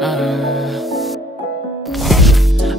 à.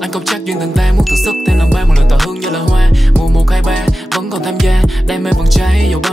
Anh không chắc duyên tình ta muốn thử sức thêm lần ba một lần tỏ hương như là hoa, Mùa một khai ba, vẫn còn tham gia, đam mê vẫn cháy dầu ba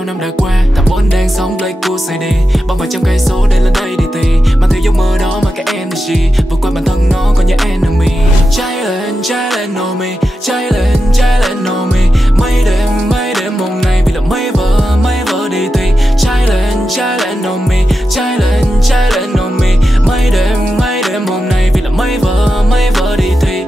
mấy vợ mấy vợ đi thì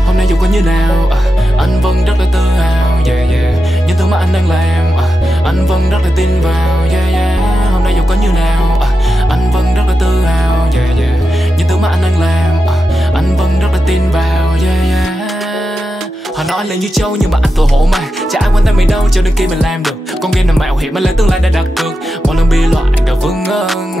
hôm nay dù có như nào à, anh vẫn rất là tự hào yeah yeah. Những thứ mà anh đang làm à, anh vẫn rất là tin vào yeah yeah. Hôm nay dù có như nào à, anh vẫn rất là tự hào yeah yeah. Những thứ mà anh đang làm à, anh vẫn rất là tin vào yeah yeah. Họ nói anh là như châu nhưng mà anh tự hổ mà chả ai quan tâm mình đâu cho đến khi mình làm được. Con game nào mạo hiểm mà lấy tương lai đã đặt cược. Mỗi lần bị loại đều vững hơn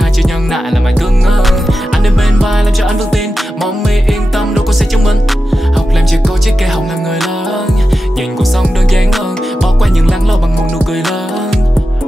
hai chữ nhân lại là mày cứng hơn. Anh đến bên vai làm cho anh vững tin mong mi yên tâm đâu có sẽ chứng minh. Học làm chỉ cô chiếc cây hồng là người lớn. Nhìn cuộc sống đơn giản hơn bỏ qua những lắng lo bằng một nụ cười lớn.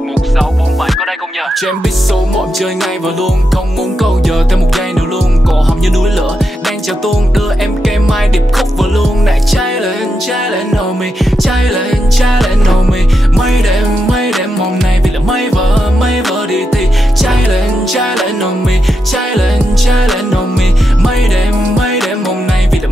Một sáu bốn bảy có đây không nhờ? Cho em biết số một chơi ngay và luôn không muốn câu giờ thêm một giây nữa luôn. Cổ họng như núi lửa đang chào tuôn đưa em cây mai điệp khúc vào luôn. Này cháy lên cháy lên cháy lên cháy lên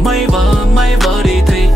mấy vợ mấy vợ đi thì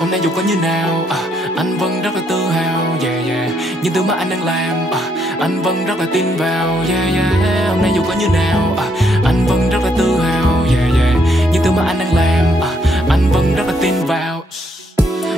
hôm nay dù có như nào à, anh vẫn rất là tự hào yeah yeah. Những thứ mà anh đang làm à, anh vẫn rất là tin vào yeah yeah. Hôm nay dù có như nào à, anh vẫn rất là tự hào yeah yeah. Những thứ mà anh đang làm à, anh vẫn rất là tin vào.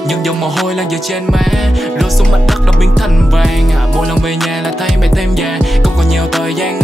Những dòng mồ hôi lan dài trên má rơi xuống mặt đất đã biến thành vàng. À, mỗi lần về nhà là thấy mẹ thêm già không còn nhiều thời gian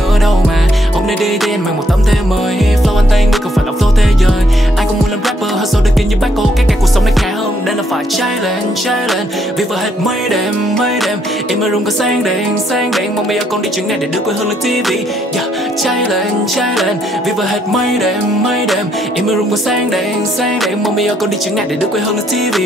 phải cháy lên cháy lên. Vì vừa hết mấy đêm mấy đêm, em mơ rung cả sáng đèn sáng đèn. Mong bây giờ con đi chuyến này để đưa quê hương lên tv yeah. cháy lên cháy lên. Vì vừa hết mấy đêm mấy đêm, em mơ rung cả sáng đèn sáng đèn. Mong bây giờ con đi chuyến này để đưa quê hương lên tv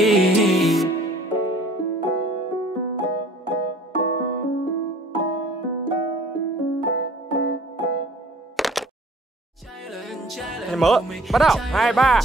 mở. Bắt đầu. Hai, ba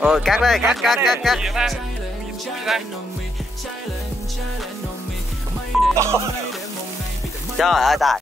ờ cắt đây cắt cắt cắt cắt trời ơi tài